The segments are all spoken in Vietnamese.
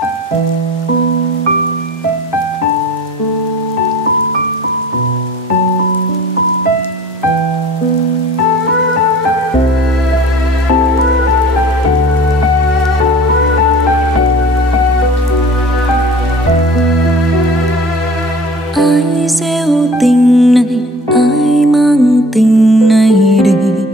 Música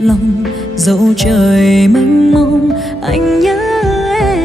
lòng, dẫu trời mênh mông, anh nhớ em.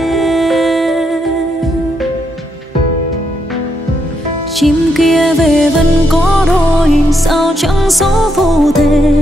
Chim kia về vẫn có đôi, sao chẳng số vô thể?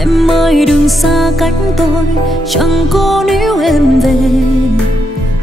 Em ơi, đừng xa cách tôi, chẳng có níu em về.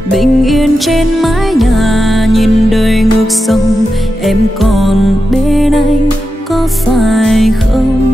Bình yên trên mái nhà, nhìn đời ngược sông em còn bên anh có phải không?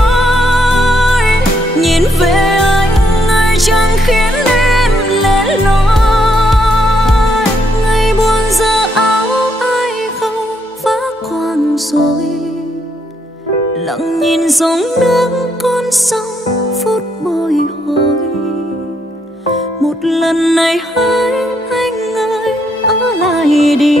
Lần này hãy anh ơi ở lại đi.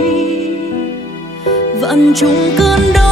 Vạn trùng cơn đau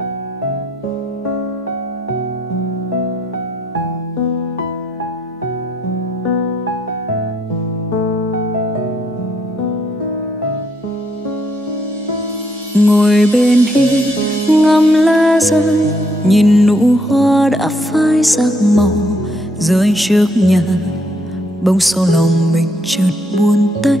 bỗng sau lòng mình chợt buồn tênh.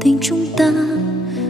Tình chúng ta,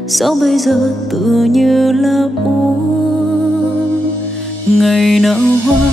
sao bây giờ tựa như là úa ngày nào hoa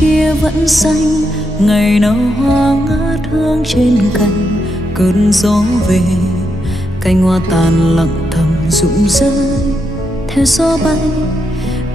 kia vẫn xanh, ngày nào hoa ngát hương trên cành. Cơn gió về, cành hoa tàn lặng thầm rụng rơi. Theo gió bay,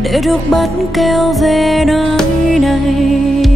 để được bắt kéo về nơi này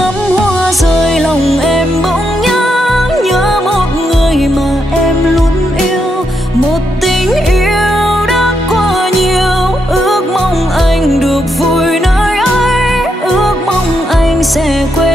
ngắm hoa rơi, lòng em bỗng nhớ nhớ một người mà em luôn yêu. Một tình yêu đã qua nhiều, ước mong anh được vui nơi ấy. Ước mong anh sẽ quên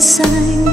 xanh.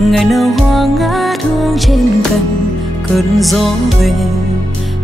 Ngày nào hoa ngã thương trên cành, cơn gió về.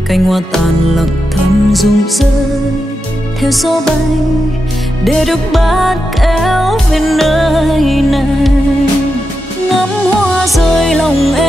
Cành hoa tàn lặng thầm rụng rơi theo gió bay, để được bát kéo về nơi này. Ngắm hoa rơi lòng em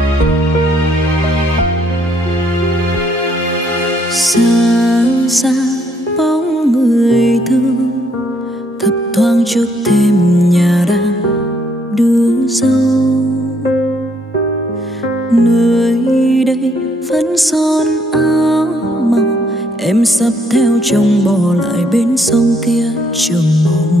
vẫn son áo màu em sắp theo chồng bò lại bên sông kia trường mộng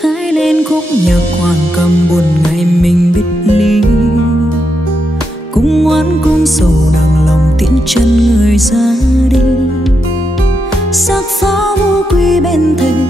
khai lên khúc nhạc hoàng cầm buồn ngày mình biết lý cung ngoan cung sầu đằng lòng tiễn chân người ra đi. Sắc pháo vô quy bên thềm,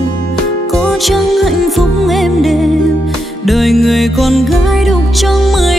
có chăng hạnh phúc em đêm. Đời người con gái đục trong mười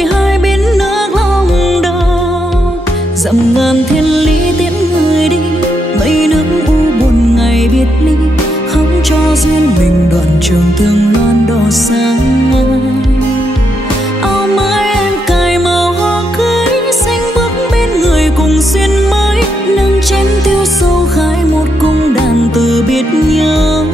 cho duyên mình đoạn trường tương loan đỏ xa.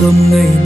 cơm ngày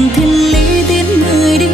ngàn thiên lý tiễn người đi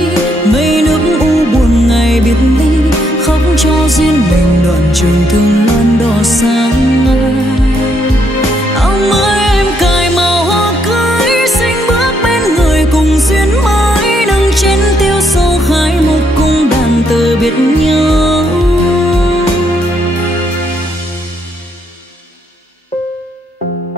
mây nước u buồn ngày biệt ly khóc cho duyên mình đoạn trường thương loan đỏ sáng.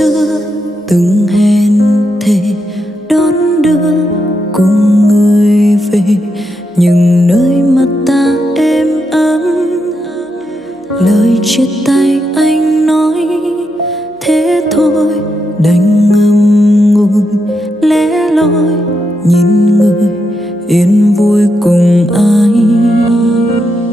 Xưa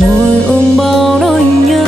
ngồi ôm bao nỗi nhớ,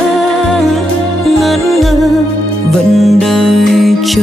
ngẩn ngơ, vẫn đợi chờ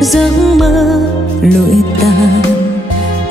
giấc mơ lụi tàn.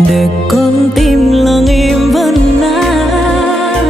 Để con tim lặng im vẫn nát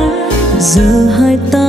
giờ hai ta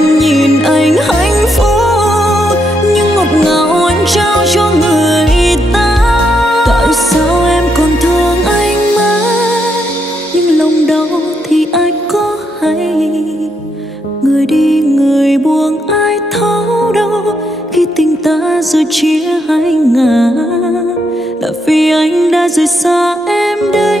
rời xa em đấy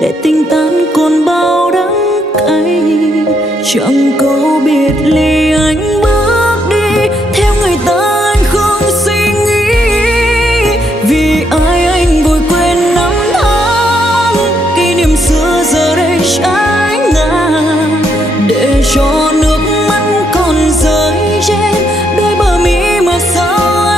để tình tan còn bao đắng cay. Chẳng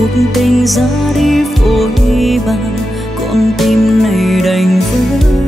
cuộc tình ra đi phôi bằng con tim này đành vỡ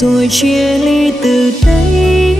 rồi chia ly từ đây.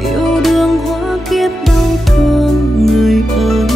Yêu đương hóa kiếp đau thương người ơi.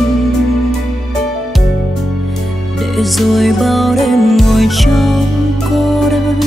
Để rồi bao đêm ngồi trong cô đơn,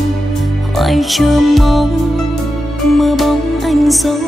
hoài chờ mong, mơ bóng anh dấu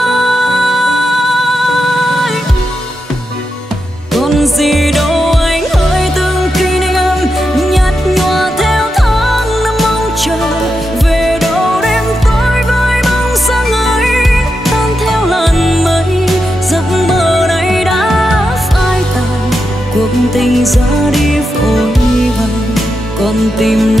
tìm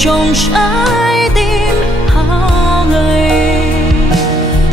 trong trái tim hao lời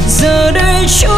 giờ đây chúa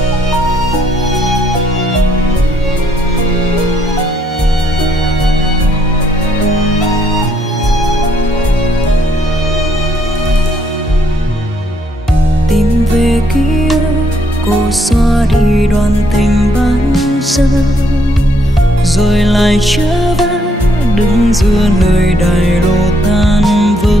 dài chớ vắng đứng giữa nơi đài lộ tan vỡ.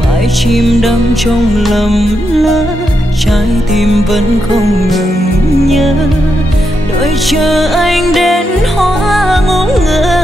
Mãi chim đắm trong lầm lỡ, trái tim vẫn không ngừng nhớ. Đợi chờ anh đến hóa ngủ ngơ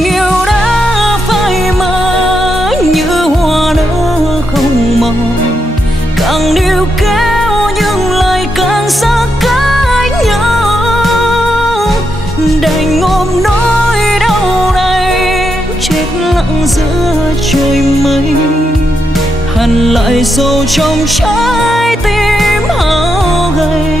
sâu trong trái tim hao gầy,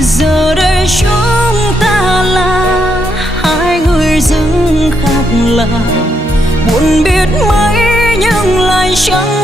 giờ đây chúng ta là hai người dưng khác lạ. Buồn biết mấy nhưng lại chẳng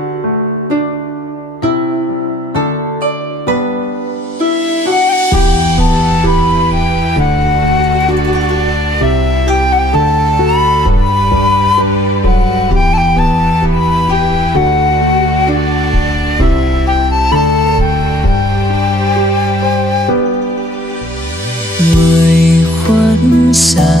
xa.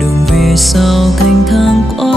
Đường về sau thành thang quá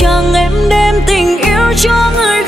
chẳng em đem tình yêu cho người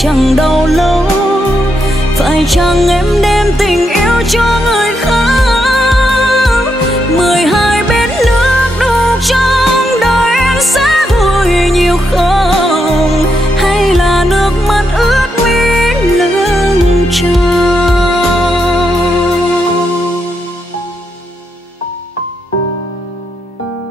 chẳng đau lâu phải chăng em đến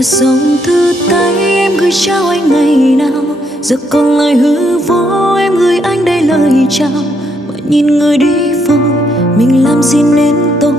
và dòng thư tay em gửi trao anh ngày nào? Giờ còn lời hư vô, em gửi anh đây lời chào. Mà nhìn người đi vội, mình làm gì nên tôi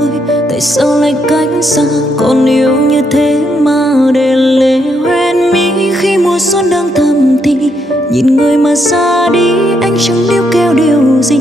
tại sao lại cách xa, còn yêu như thế mà để lệ hoen mi? Khi mùa xuân đang thầm thì, nhìn người mà xa đi, anh chẳng níu kêu điều gì.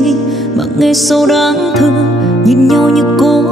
Mà nghe sâu đáng thương, nhìn nhau như cố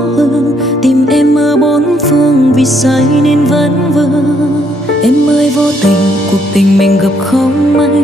vì say nên vẫn vương em ơi, vô tình, cuộc tình mình gặp không may.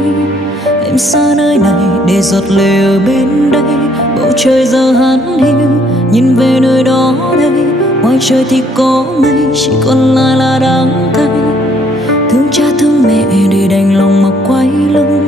Em xa nơi này để giọt lệ ở bên đây. Bầu trời giờ hắn hiu, nhìn về nơi đó đây. Ngoài trời thì có mây, chỉ còn lại là đắng cay. Thương cha thương mẹ để đành lòng mà quay lưng.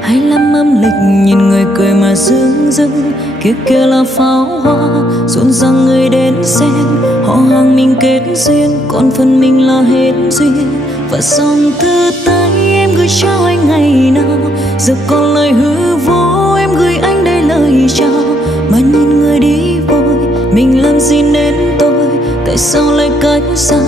Hai lăm âm lịch, nhìn người cười mà dương dưng. Kia kia là pháo hoa, rộn ràng người đến xem họ hàng mình kết duyên, còn phần mình là hết duyên. Và dòng thư tay em gửi trao anh ngày nào. Giờ còn lời hư vô em gửi anh đây lời chào. Mà nhìn người đi vội, mình làm gì nên tôi? Tại sao lại cách xa,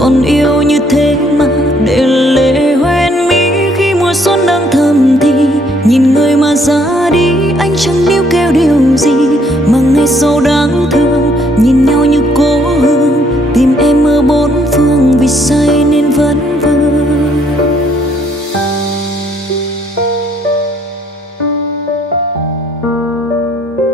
còn yêu như thế mà? Để lệ hoen mi khi mùa xuân đang thầm thì, nhìn người mà ra đi, anh chẳng níu kêu điều gì. Mà ngày sau đó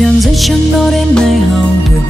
chàng giấy trắng đó đến nay hào huyền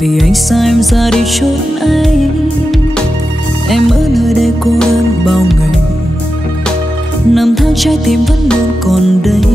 vì anh xa em ra đi trốn anh em ở nơi đây cô đơn bao ngày. Năm tháng trái tim vẫn luôn còn đây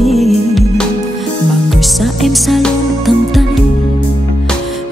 mà người xa em xa luôn tầm tay.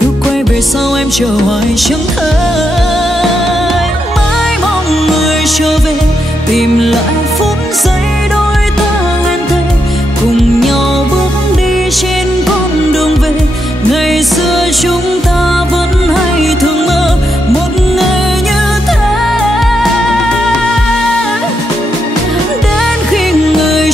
Cứ quay về sau em chờ hoài chẳng thấy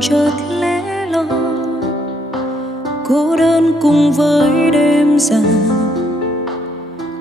chợt lẽ loi cô đơn cùng với đêm dài,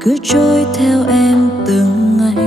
cứ trôi theo em từng ngày.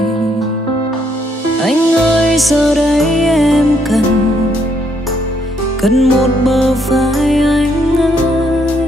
Anh ơi, giờ đây em cần cần một bờ vai anh ơi.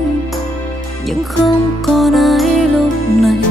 Nhưng không còn ai lúc này,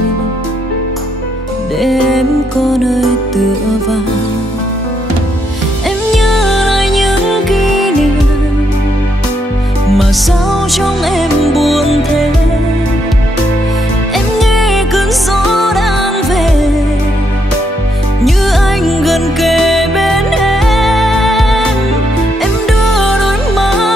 để em có nơi tựa vào.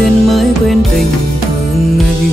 Duyên mới quên tình thường ngày.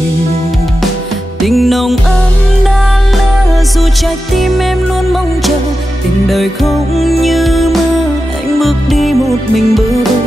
Tình nồng ấm đã lỡ, dù trái tim em luôn mong chờ. Tình đời không như mơ, anh bước đi một mình bơ vơ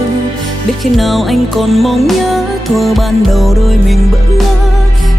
biết khi nào anh còn mong nhớ thuở ban đầu đôi mình bỡ ngỡ.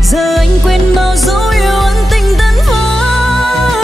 Giờ anh quên bao dấu yêu ân tình tấn vỡ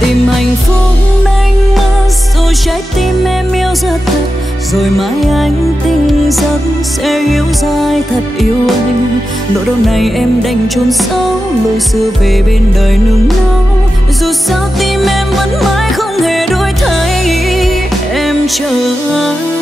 tìm hạnh phúc đánh mất, dù trái tim em yêu rất thật. Rồi mai anh giấc sẽ hiểu dài thật yêu anh. Nỗi đau này em đành chôn sâu, lối xưa về bên đời nương náu dù sao tim em vẫn mãi không hề đổi thay, em chờ anh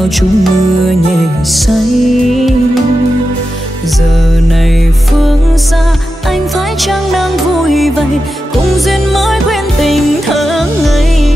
nhau trúng mưa nhẹ say. Giờ này phương xa, anh phải chăng đang vui vậy cùng duyên mới quên tình thơ ngây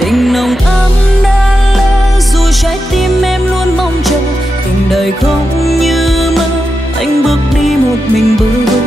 tình nồng ấm đã lỡ, dù trái tim em luôn mong chờ. Tình đời không như mơ, anh bước đi một mình bơ vơ.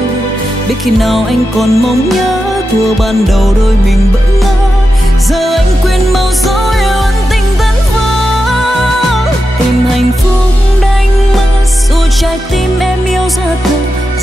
Biết khi nào anh còn mong nhớ, thua ban đầu đôi mình bỡ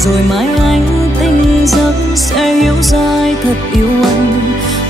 rồi mai anh tinh giấc sẽ hiểu ra ai thật yêu anh.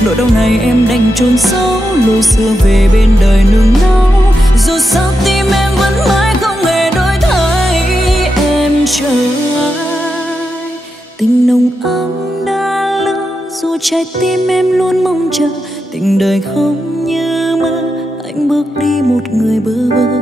Nỗi đau này em đành chôn sâu lối xưa về bên đời nương náu dù sao tim em vẫn mãi không hề đổi thay, em chờ ai? Tình nồng ấm đã lỡ, dù trái tim em luôn mong chờ. Tình đời không như mơ, anh bước đi một người bơ vơ.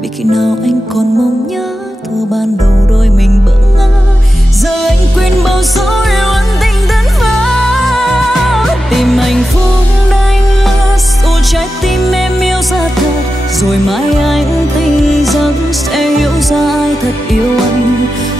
Biết khi nào anh còn mong nhớ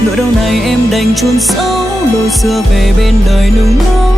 nỗi đau này em đành chôn sâu lối xưa về bên đời nung nấu.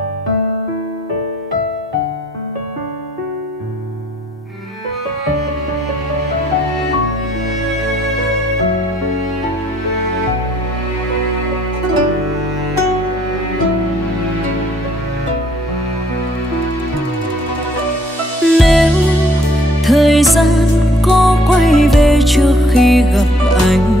Thời gian có quay về trước khi gặp anh,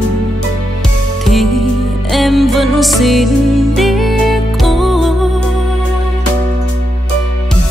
thì em vẫn xin đi cô.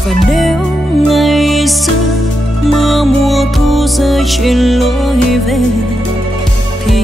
và nếu ngày xưa mưa mùa thu rơi trên lối về, thì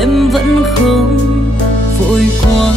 em vẫn không vội qua.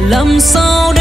làm sao để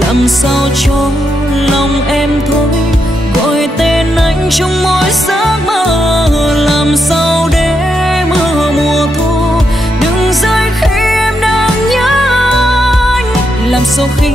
làm sao cho lòng em thôi? Gọi tên anh trong mỗi giấc mơ. Làm sao để mưa mùa thu? Đừng rơi khi em đang nhớ anh. Làm sao khi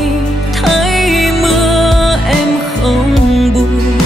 thấy mưa em không buồn?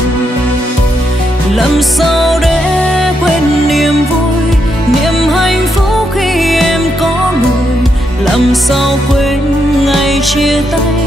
Làm sao để quên niềm vui? Niềm hạnh phúc khi em có người. Làm sao quên ngày chia tay?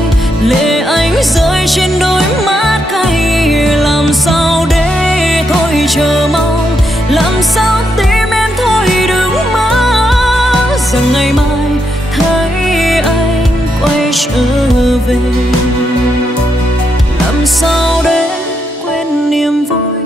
Rơi trên đôi mắt cay, làm sao để thôi chờ mong? Làm sao tim em thôi đừng mơ rằng ngày mai thấy anh quay trở về. Làm sao để quên niềm vui,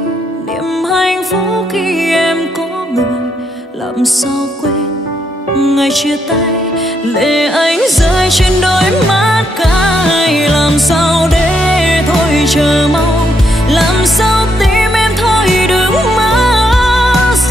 niềm hạnh phúc khi em có người? Làm sao quên ngày chia tay? Lệ anh rơi trên đôi mắt cay làm sao để thôi chờ mau, làm sao tim em thôi đứng mơ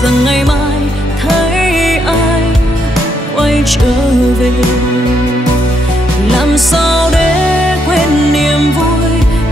rằng ngày mai thấy anh quay trở về. Làm sao để quên niềm vui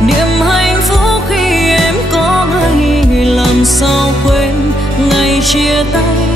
niềm hạnh phúc khi em có người làm sao quên ngày chia tay?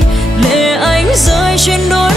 Lệ anh rơi trên đôi